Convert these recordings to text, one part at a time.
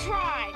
Dragons ride!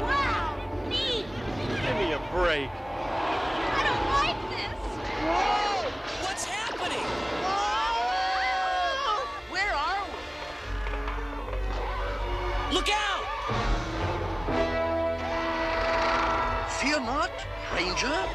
Wow, neat! Give me a break. I don't like this! Whoa! What's happening? Whoa! Where are we? Look out! Fear not, Ranger.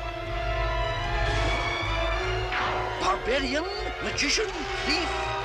Barbarian, magician, thief,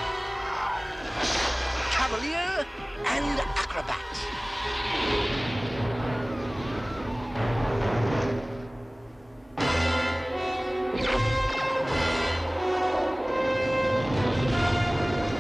cavalier, and acrobat.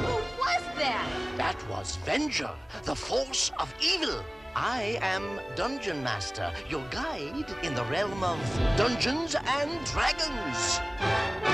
Who was that? That was Venger, the force of evil. I am Dungeon Master, your guide in the realm of Dungeons and Dragons.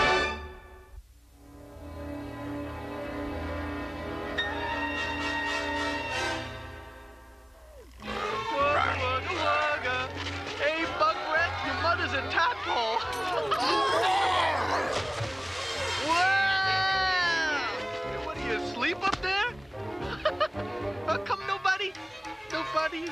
Nobody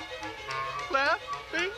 laughing?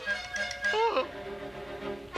Oh.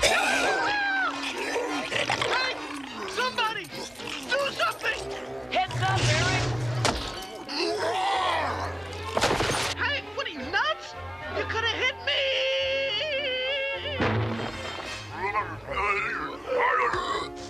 Hey, somebody, do something! Heads up, Eric! Hey, what are you nuts? You could have hit me!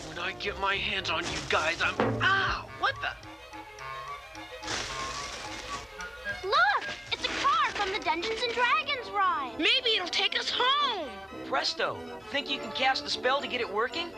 When I get my hands on you guys, I'm. Ow! Dungeons and Dragons ride! Maybe it'll take us home! Presto, think you can cast a spell to get it working?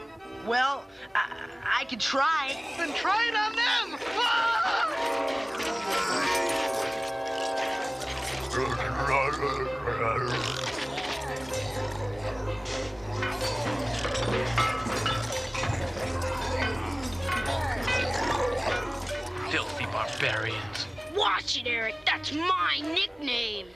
Well, I, I could try. Then try it on them! Filthy barbarians. Watch it, Eric! That's my nickname!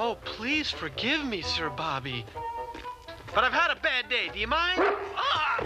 Oh, please forgive me, Sir Bobby. But I've had a bad day. Do you mind? Ah!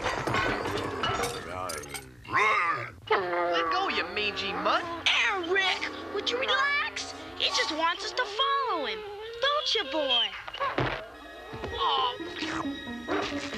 Let go, you mangy mutt. Eric! Would you relax? He just wants us to follow him. Don't you, boy? Oh,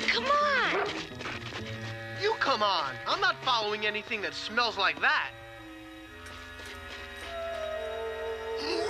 Come on! you come on. I'm not following anything that smells like that.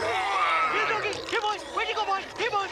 Here, boy. Where'd you go, boy? Here, boy.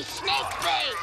Hey, Snake Face!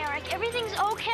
Eric. Everything's okay.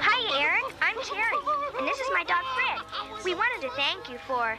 Hi, Eric. I'm Terry, and this is my dog Fred. We wanted to thank you for,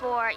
for.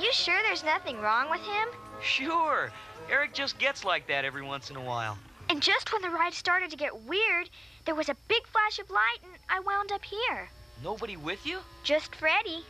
You sure there's nothing wrong with him? Sure. Eric just gets like that every once in a while. And just when the ride started to get weird, there was a big flash of light, and I wound up here. Nobody with you? Just Freddy.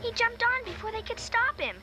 He jumped on before they could stop him.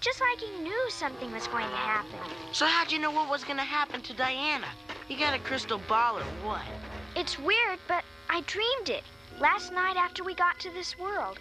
just like he knew something was going to happen. So how'd you know what was gonna happen to Diana? You got a crystal ball or what? It's weird, but I dreamed it last night after we got to this world.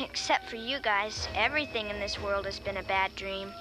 Except for you guys, everything in this world has been a bad dream.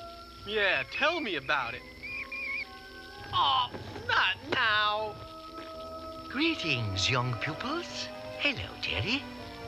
Yeah, tell me about it. Oh, not now. Greetings, young pupils. Hello, Terry.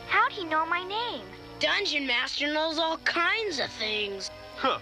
How'd he know my name? Dungeon Master knows all kinds of things. Huh.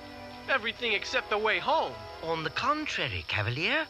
Everything except the way home. On the contrary, Cavalier,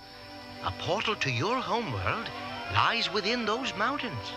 a portal to your homeworld lies within those mountains.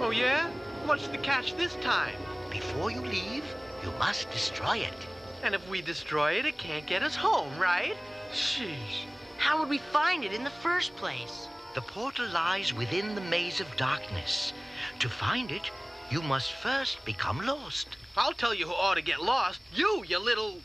Oh, yeah? What's the catch this time? Before you leave, you must destroy it. And if we destroy it, it can't get us home, right? Sheesh. How would we find it in the first place? The portal lies within the maze of darkness. To find it, you must first become lost. I'll tell you who ought to get lost. You, you little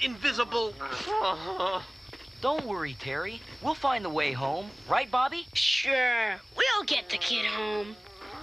invisible. Don't worry, Terry. We'll find the way home. Right, Bobby? Sure, we'll get the kid home.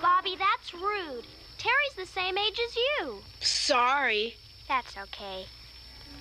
Bobby, that's rude. Terry's the same age as you. Sorry. That's okay.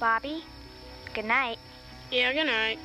Bobby, good night. Yeah, good night.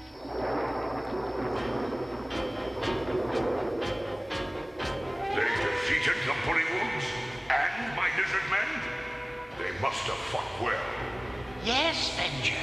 They defeated the Bullywugs and my lizard men? They must have fought well. Yes, Venger,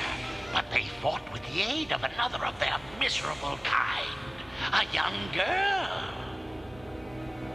but they fought with the aid of another of their miserable kind, a young girl.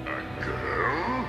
A girl?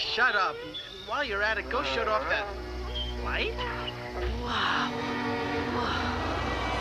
Shut up. And while you're at it, go shut off that light. Wow.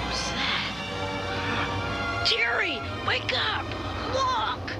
Who's that? Terry, wake up! Look!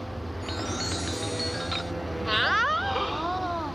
Oh.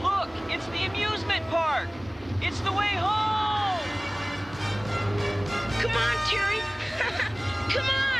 Look, it's the amusement park. It's the way home. Come on, Terry! Come on!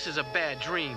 Whole place is a bad dream.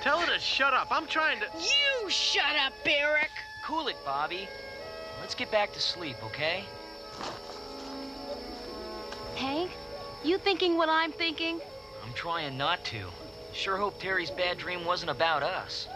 Tell her to shut up. I'm trying to. You shut up, Eric! Cool it, Bobby. Let's get back to sleep, okay? Hank, you thinking what I'm thinking? I'm trying not to. Sure hope Terry's bad dream wasn't about us.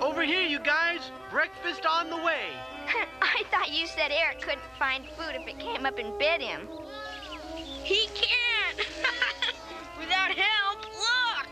Over here, you guys. Breakfast on the way. I thought you said Eric couldn't find food if it came up and bit him. He can't! Without help, look!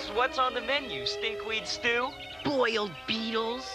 So what's on the menu? Stinkweed stew? Boiled beetles.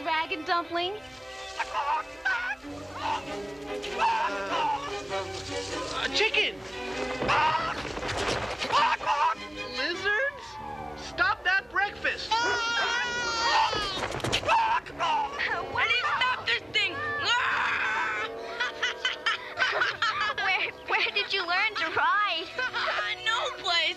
Dragon dumplings? Uh, chicken.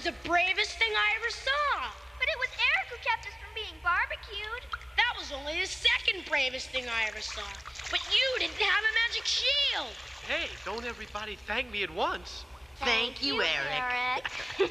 Was the bravest thing I ever saw. But it was Eric who kept us from being barbecued. That was only the second bravest thing I ever saw. But you didn't have a magic shield. Hey, don't everybody thank me at once. Thank you, Eric. Eric.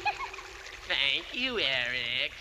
Thank you, Eric.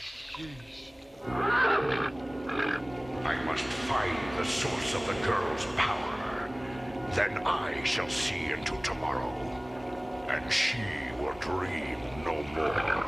I must find the source of the girl's power. Then I shall see into tomorrow. And she will dream no more.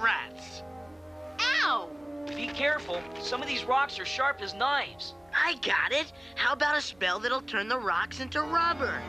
Rats. Ow! Be careful. Some of these rocks are sharp as knives. I got it. How about a spell that'll turn the rocks into rubber?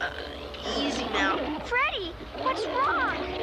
Uh, easy now. Freddy, what's wrong?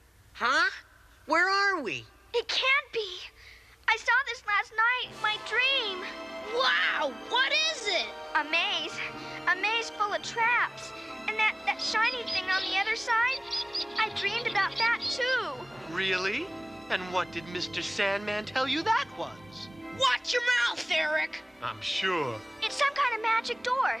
Did Mr. Sandman tell you that was? Watch your mouth, Eric. I'm sure. It's some kind of magic door.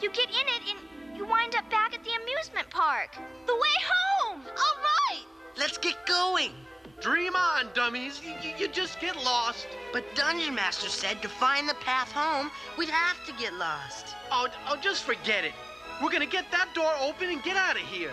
You get in it and you wind up back at the amusement park. The way home! All right! Let's get going. Dream on, dummies. You, you- you just get lost. But Dungeon Master said to find the path home, we'd have to get lost. Oh, oh, just forget it. We're gonna get that door open and get out of here.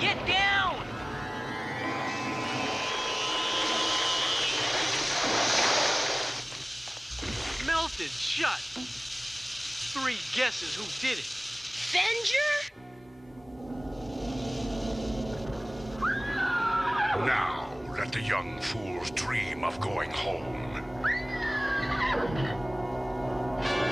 Get down. Melted shut. Three guesses who did it. Venger? Now, let the young fools dream of going home.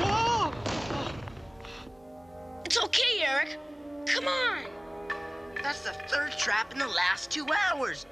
Whoa! It's okay, Eric. Come on. That's the third trap in the last two hours.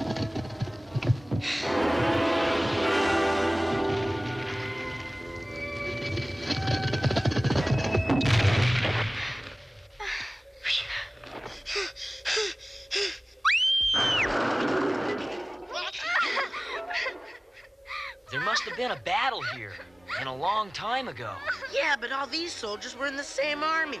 Have been a battle here, and a long time ago. Yeah, but all these soldiers were in the same army.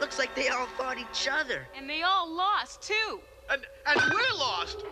Looks like they all fought each other. And they all lost, too. And, and we're lost.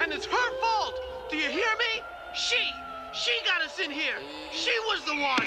And it's her fault. Do you hear me? She, she got us in here. She was the one.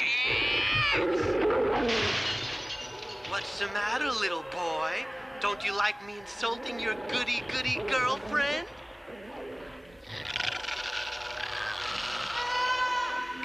What's the matter, little boy? Don't you like me insulting your goody goody girlfriend?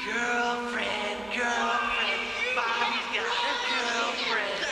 Girlfriend, girlfriend, Bobby's got a girlfriend.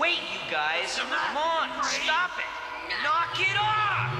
Wait, you guys. Come on, stop it. Knock it off.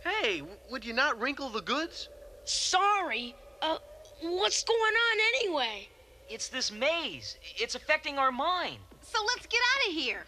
Hey, would you not wrinkle the goods? Sorry. Uh, what's going on anyway? It's this maze. It's affecting our mind. So let's get out of here.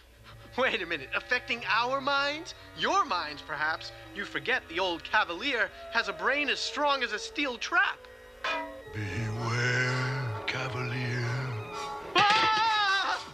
Wait a minute, affecting our minds? Your minds, perhaps? You forget the old Cavalier has a brain as strong as a steel trap. Beware, Cavalier. Ah!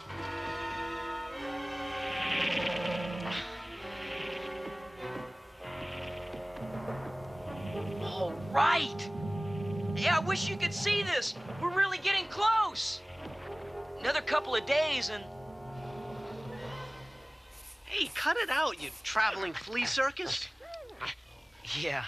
All right. Yeah, I wish you could see this. We're really getting close. Another couple of days and Hey, cut it out, you traveling flea circus. yeah.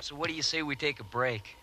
So what do you say we take a break?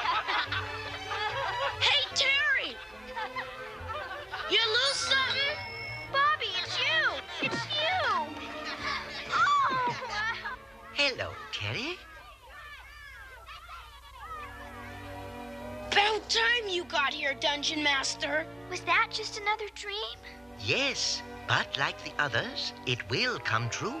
You got here, Dungeon Master. Was that just another dream? Yes, but like the others, it will come true.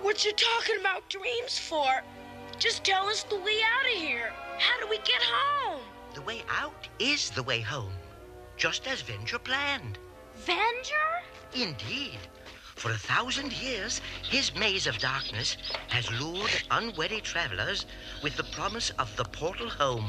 What you talking about dreams for? Just tell us the way out of here. How do we get home? The way out is the way home, just as Venger planned. Venger? Indeed. For a thousand years, his maze of darkness has lured unwary travelers with the promise of the portal home.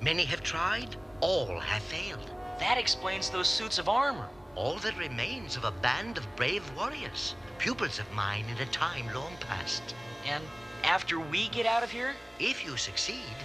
Many have tried, all have failed. That explains those suits of armor. All that remains of a band of brave warriors, pupils of mine in a time long past. And after we get out of here? If you succeed,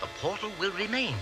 the portal will remain,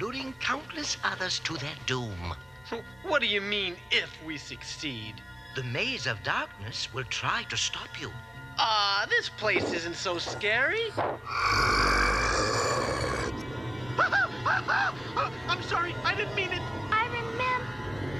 luring countless others to their doom. What do you mean, if we succeed? The maze of darkness will try to stop you. Ah, this place isn't so scary. I'm sorry, I didn't mean it. I remember.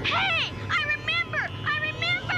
Hey! I remember! I remember!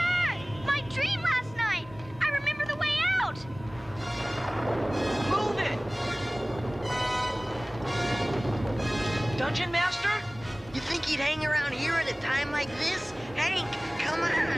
My dream last night! I remember the way out! Move it! Dungeon Master? You think he'd hang around here at a time like this? Hank, come on.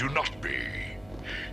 Do not be.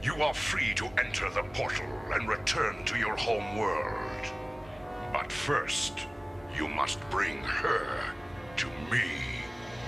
You are free to enter the portal and return to your home world. But first, you must bring her to me.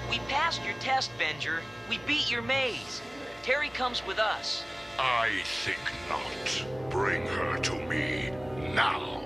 We passed your test, Venger. We beat your maze. Terry comes with us. I think not. Bring her to me now.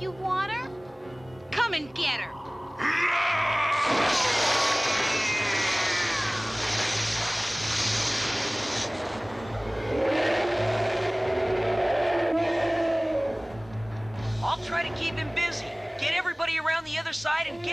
You want her? Come and get her. I'll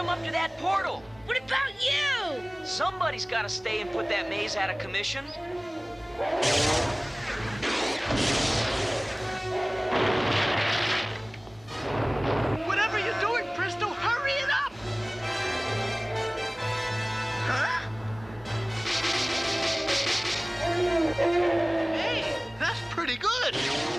them up to that portal. What about you? Somebody's got to stay and put that maze out of commission.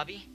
Hey, Bobby,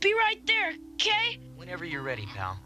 Be right there, okay? whenever you're ready, pal.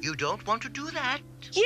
You don't want to do that? Yeah,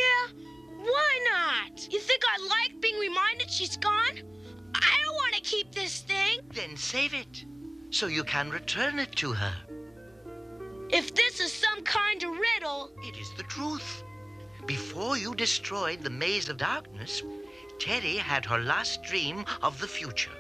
why not? You think I like being reminded she's gone? I don't want to keep this thing. Then save it, so you can return it to her. If this is some kind of riddle, It is the truth. Before you destroyed the maze of darkness, Terry had her last dream of the future.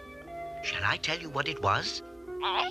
Shall I tell you what it was? Eh?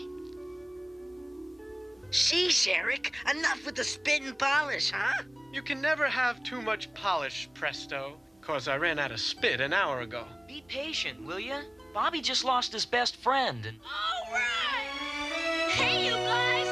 Sheesh, Eric. Enough with the spit and polish, huh? You can never have too much polish, Presto. Cause I ran out of spit an hour ago. Be patient, will ya? Bobby just lost his best friend, and All right! Hey, you guys!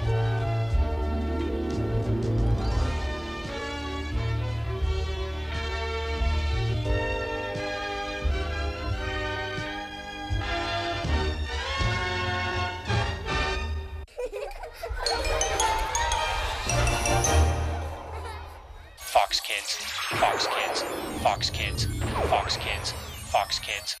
Fox Kids, Fox Kids, Fox Kids,